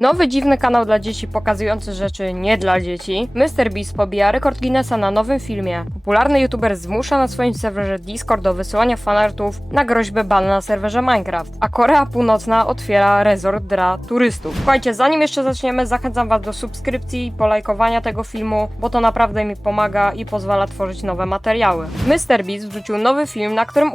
Nowy dziwny kanał dla dzieci pokazujący rzeczy nie dla dzieci. MrBeast pobija rekord Guinnessa na nowym filmie. Popularny youtuber zmusza na swoim serwerze Discord do wysyłania fanartów na groźbę bana na serwerze Minecraft. A Korea Północna otwiera resort dla turystów. Słuchajcie, zanim jeszcze zaczniemy, zachęcam was do subskrypcji i polajkowania tego filmu, bo to naprawdę mi pomaga i pozwala tworzyć nowe materiały. MrBeast wrzucił nowy film, na którym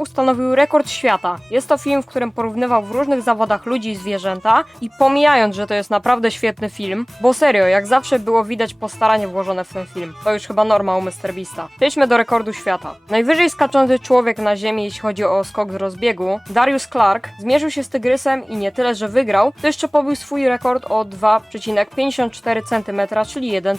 ustanowił rekord świata. Jest to film, w którym porównywał w różnych zawodach ludzi i zwierzęta i pomijając, że to jest naprawdę świetny film, bo serio, jak zawsze było widać postaranie włożone w ten film. To już chyba norma u MrBeasta. Przejdźmy do rekordu świata. Najwyżej skaczący człowiek na ziemi, jeśli chodzi o skok z rozbiegu, Darius Clark, zmierzył się z tygrysem i nie tyle, że wygrał, to jeszcze pobił swój rekord o 2,54 cm, czyli 1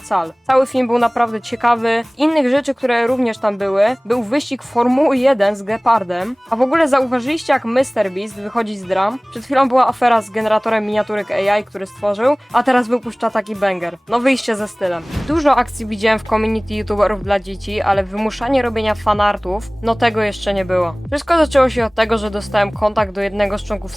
cal. Cały film był naprawdę ciekawy. Innych rzeczy, które również tam były, był wyścig Formuły 1 z Gepardem, a w ogóle zauważyliście jak MrBeast wychodzi z dram? Przed chwilą była afera z generatorem miniaturek AI, który stworzył, a teraz wypuszcza taki banger. No wyjście ze stylem. Dużo akcji widziałem w community youtuberów dla dzieci, ale wymuszanie robienia fanartów, no tego jeszcze nie było. Wszystko zaczęło się od tego, że dostałem kontakt do jednego z członków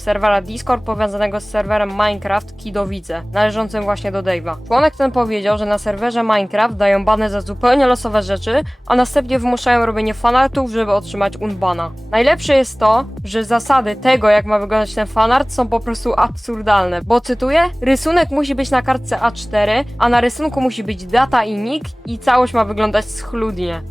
serwera Discord powiązanego z serwerem Minecraft Kidowice, należącym właśnie do Dave'a. Członek ten powiedział, że na serwerze Minecraft dają bany za zupełnie losowe rzeczy, a następnie wymuszają robienie fanartów, żeby otrzymać unbana. Najlepsze jest to, że zasady tego, jak ma wyglądać ten fanart, są po prostu absurdalne, bo cytuję, rysunek musi być na kartce A4, a na rysunku musi być data i nick i całość ma wyglądać schludnie.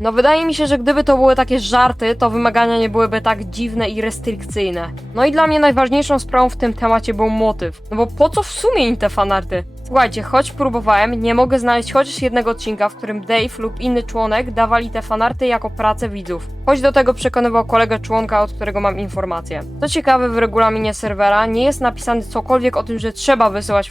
No wydaje mi się, że gdyby to były takie żarty, to wymagania nie byłyby tak dziwne i restrykcyjne. No i dla mnie najważniejszą sprawą w tym temacie był motyw. No bo po co w sumie im te fanarty? Słuchajcie, choć próbowałem, nie mogę znaleźć chociaż jednego odcinka, w którym Dave lub inny członek dawali te fanarty jako pracę widzów. Choć do tego przekonywał kolegę członka, od którego mam informację. Co ciekawe, w regulaminie serwera nie jest napisane cokolwiek o tym, że trzeba wysyłać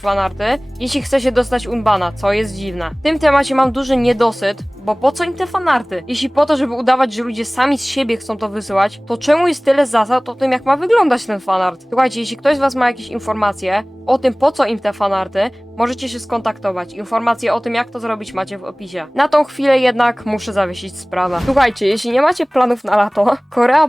fanarty, jeśli chce się dostać unbana, co jest dziwne. W tym temacie mam duży niedosyt, bo po co im te fanarty? Jeśli po to, żeby udawać, że ludzie sami z siebie chcą to wysyłać, to czemu jest tyle zasad o tym, jak ma wyglądać ten fanart? Słuchajcie, jeśli ktoś z was ma jakieś informacje o tym, po co im te fanarty, możecie się skontaktować. Informacje o tym, jak to zrobić, macie w opisie. Na tą chwilę jednak muszę zawiesić sprawę. Słuchajcie, jeśli nie macie planów na lato, Korea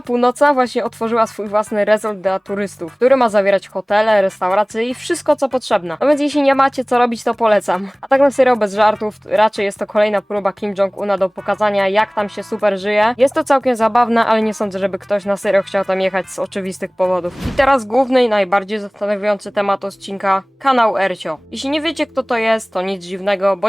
Północna właśnie otworzyła swój własny resort dla turystów, który ma zawierać hotele, restauracje i wszystko, co potrzebne. No więc jeśli nie macie co robić, to polecam. A tak na serio, bez żartów, raczej jest to kolejna próba Kim Jong-una do pokazania, jak tam się super żyje. Jest to całkiem zabawne, ale nie sądzę, żeby ktoś na serio chciał tam jechać z oczywistych powodów. I teraz główny i najbardziej zastanawiający temat odcinka, kanał Ercio. Jeśli nie wiecie, kto to jest, to nic dziwnego, bo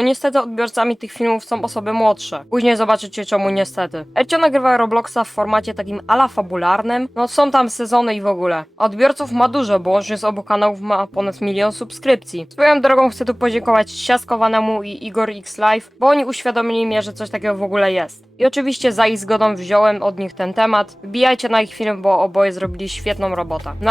niestety odbiorcami tych filmów są osoby młodsze. Później zobaczycie, czemu niestety. Ercio nagrywa Robloxa w formacie takim ala fabularnym, no są tam sezony i w ogóle. Odbiorców ma dużo, bo łącznie z obu kanałów ma ponad milion subskrypcji. Swoją drogą chcę tu podziękować Siaskowanemu i Igor X Live, bo oni uświadomili mnie, że coś takiego w ogóle jest. I oczywiście za ich zgodą wziąłem od nich ten temat. Wbijajcie na ich film, bo oboje zrobili świetną robotę. No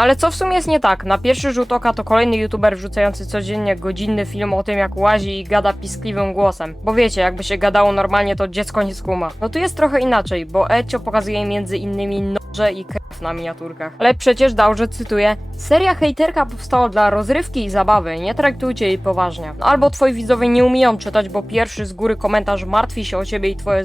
ale co w sumie jest nie tak? Na pierwszy rzut oka to kolejny youtuber wrzucający codziennie godzinny film o tym jak łazi i gada piskliwym głosem. Bo wiecie, jakby się gadało normalnie to dziecko nie skuma. No tu jest trochę inaczej, bo Ecio pokazuje między innymi noże i krew na miniaturkach. Ale przecież dał, że cytuję Seria hejterka powstała dla rozrywki i zabawy, nie traktujcie jej poważnie. No albo twoi widzowie nie umieją czytać, bo pierwszy z góry komentarz martwi się o ciebie i twoje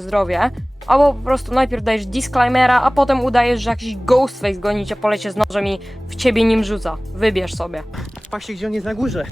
zdrowie, albo po prostu najpierw dajesz disclaimera, a potem udajesz, że jakiś ghostface goni cię po lecie z nożem i w ciebie nim rzuca. Wybierz sobie. Patrzcie, gdzie on jest na górze.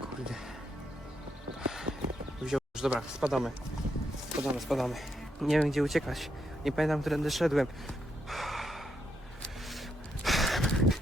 Kurde. Wziął już, dobra, spadamy. Spadamy, spadamy. Nie wiem, gdzie uciekać. Nie pamiętam, którędy szedłem.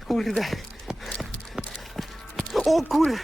Kurde. O kurde.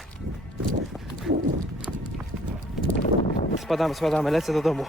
Spadamy, spadamy, lecę do domu.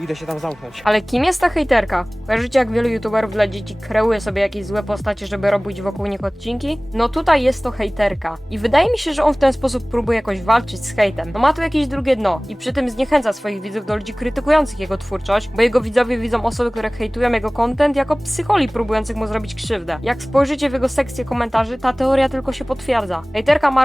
Idę się tam zamknąć. Ale kim jest ta hejterka? Kojarzycie jak wielu youtuberów dla dzieci kreuje sobie jakieś złe postacie, żeby robić wokół nich odcinki? No tutaj jest to hejterka. I wydaje mi się, że on w ten sposób próbuje jakoś walczyć z hejtem. No ma tu jakieś drugie dno i przy tym zniechęca swoich widzów do ludzi krytykujących jego twórczość, bo jego widzowie widzą osoby, które hejtują jego content jako psycholi próbujących mu zrobić krzywdę. Jak spojrzycie w jego sekcję komentarzy, ta teoria tylko się potwierdza. Hejterka ma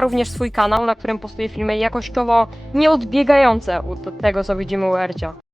również swój kanał, na którym postuje filmy jakościowo nieodbiegające od tego, co widzimy u Ercia.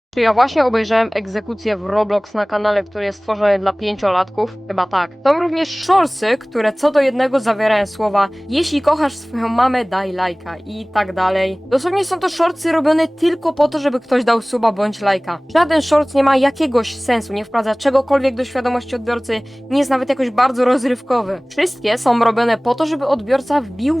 Czy ja właśnie obejrzałem egzekucję w Roblox na kanale, który jest stworzony dla pięciolatków? Chyba tak. Są również shortsy, które co do jednego zawierają słowa Jeśli kochasz swoją mamę, daj lajka i tak dalej. Dosłownie są to shortsy robione tylko po to, żeby ktoś dał suba bądź lajka. Żaden shorts nie ma jakiegoś sensu, nie wprowadza czegokolwiek do świadomości odbiorcy, nie jest nawet jakoś bardzo rozrywkowy. Wszystkie są robione po to, żeby odbiorca wbił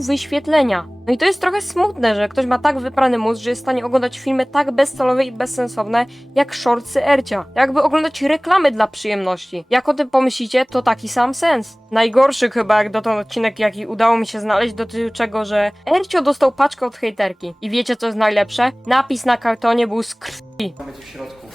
wyświetlenia. No i to jest trochę smutne, że ktoś ma tak wyprany mózg, że jest w stanie oglądać filmy tak bezcelowe i bezsensowne, jak shortsy Ercia. Jakby oglądać reklamy dla przyjemności. Jak o tym pomyślicie, to taki sam sens. Najgorszy chyba jak dotąd odcinek, jaki udało mi się znaleźć, dotyczył czego, że Ercio dostał paczkę od hejterki. I wiecie co jest najlepsze? Napis na kartonie był z krwi. Mamy tu w środku.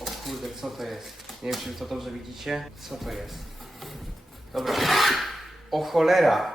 O kurde, co to jest? Nie wiem, czy to dobrze widzicie. Co to jest? Dobra. O cholera!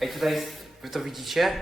Ej, tutaj jest... Wy to widzicie?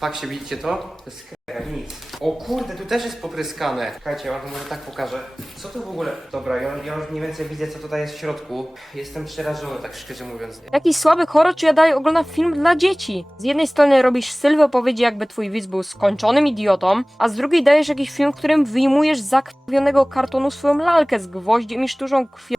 Tak się widzicie to? To jest krega, nic. O kurde, tu też jest popryskane. Czekajcie, ja może tak pokażę. Co to w ogóle? Dobra, ja, ja już mniej więcej widzę, co tutaj jest w środku. Jestem przerażony, tak szczerze mówiąc. Jakiś słaby horror, czy ja dalej oglądam film dla dzieci? Z jednej strony robisz sylwę opowiedzi, jakby twój widz był skończonym idiotą, a z drugiej dajesz jakiś film, w którym wyjmujesz z zakrwawionego kartonu swoją lalkę z gwoździem i sztuczą krwią,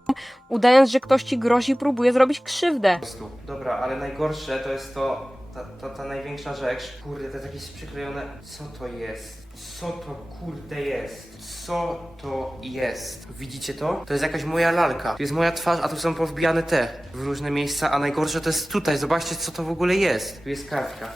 udając, że ktoś ci grozi próbuje zrobić krzywdę. Dobra, ale najgorsze to jest to, ta, ta, ta największa rzecz. Kurde, to jest jakieś przyklejone. Co to jest? Co to kurde jest? Co to jest? Widzicie to? To jest jakaś moja lalka. Tu jest moja twarz, a tu są powbijane te w różne miejsca, a najgorsze to jest tutaj. Zobaczcie, co to w ogóle jest. Tu jest kartka.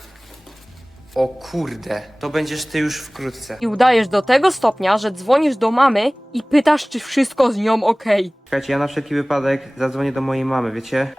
O kurde, to będziesz ty już wkrótce. I udajesz do tego stopnia, że dzwonisz do mamy i pytasz, czy wszystko z nią okej. Czekajcie, ja na wszelki wypadek zadzwonię do mojej mamy, wiecie?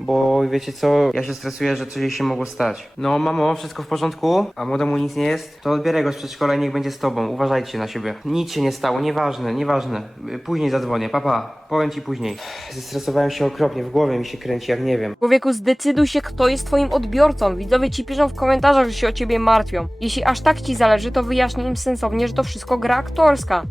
Bo wiecie co, ja się stresuję, że coś jej się mogło stać. No mamo, wszystko w porządku? A młodemu nic nie jest? To odbieraj go z przedszkola i niech będzie z tobą. Uważajcie na siebie. Nic się nie stało, nieważne, nieważne. Y, Później zadzwonię, papa. Powiem ci później. Zestresowałem się okropnie, w głowie mi się kręci, jak nie wiem. Człowieku, zdecyduj się, kto jest twoim odbiorcą. Widzowie ci piszą w komentarzach, że się o ciebie martwią. Jeśli aż tak ci zależy, to wyjaśnij im sensownie, że to wszystko gra aktorska.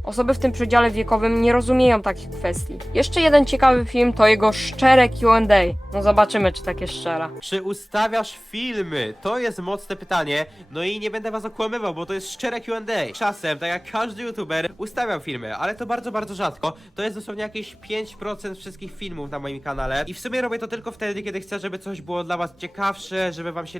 Osoby w tym przedziale wiekowym nie rozumieją takich kwestii. Jeszcze jeden ciekawy film to jego szczere Q&A. No zobaczymy, czy takie szczere. Czy ustawiasz filmy? To jest mocne pytanie. No i nie będę was okłamywał, bo to jest szczere Q&A. Czasem, tak jak każdy youtuber, ustawiam filmy, ale to bardzo, bardzo rzadko. To jest dosłownie jakieś 5% wszystkich filmów na moim kanale. I w sumie robię to tylko wtedy, kiedy chcę, żeby coś było dla was ciekawsze, żeby wam się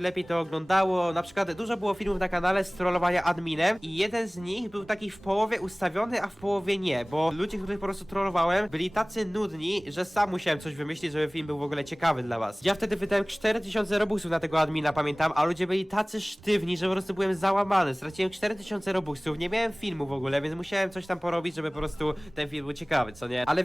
lepiej to oglądało. Na przykład dużo było filmów na kanale z trollowania adminem i jeden z nich był taki w połowie ustawiony, a w połowie nie, bo ludzie, których po prostu trollowałem, byli tacy nudni, że sam musiałem coś wymyślić, żeby film był w ogóle ciekawy dla was. Ja wtedy wydałem 4000 robuxów na tego admina, pamiętam, a ludzie byli tacy sztywni, że po prostu byłem załamany. Straciłem 4000 robuxów, nie miałem filmu w ogóle, więc musiałem coś tam porobić, żeby po prostu ten film był ciekawy, co nie? Ale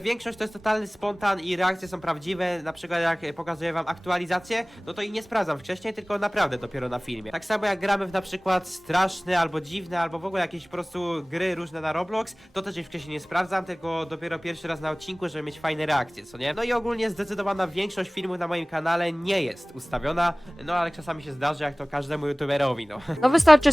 większość to jest totalny spontan i reakcje są prawdziwe, na przykład jak pokazuję wam aktualizację, no to i nie sprawdzam wcześniej, tylko naprawdę dopiero na filmie. Tak samo jak gramy w na przykład straszne albo dziwne, albo w ogóle jakieś po prostu gry różne na Roblox, to też ich wcześniej nie sprawdzam, tylko dopiero pierwszy raz na odcinku, żeby mieć fajne reakcje, co nie? No i ogólnie zdecydowana większość filmów na moim kanale nie jest ustawiona, no ale czasami się zdarzy, jak to każdemu youtuberowi, no. No wystarczy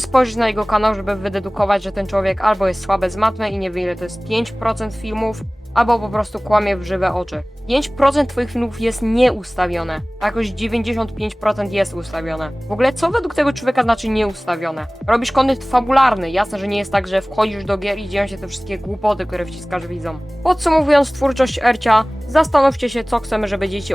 spojrzeć na jego kanał, żeby wydedukować, że ten człowiek albo jest słaby z matmy i nie wie ile to jest 5% filmów, albo po prostu kłamie w żywe oczy. 5% twoich filmów jest nieustawione, a jakoś 95% jest ustawione. W ogóle co według tego człowieka znaczy nieustawione? Robisz kontent fabularny, jasne, że nie jest tak, że wchodzisz do gier i dzieją się te wszystkie głupoty, które wciskasz widzom. Podsumowując twórczość Ercia, zastanówcie się, co chcemy, żeby dzieci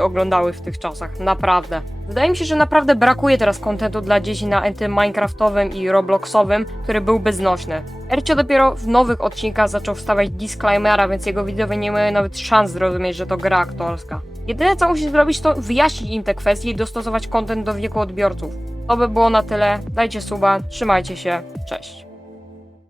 oglądały w tych czasach. Naprawdę. Wydaje mi się, że naprawdę brakuje teraz kontentu dla dzieci na enty minecraftowym i robloxowym, który byłby znośny. Ercio dopiero w nowych odcinkach zaczął wstawiać disclaimera, więc jego widzowie nie mają nawet szans zrozumieć, że to gra aktorska. Jedyne co musisz zrobić to wyjaśnić im te kwestie i dostosować kontent do wieku odbiorców. To by było na tyle, dajcie suba, trzymajcie się, cześć.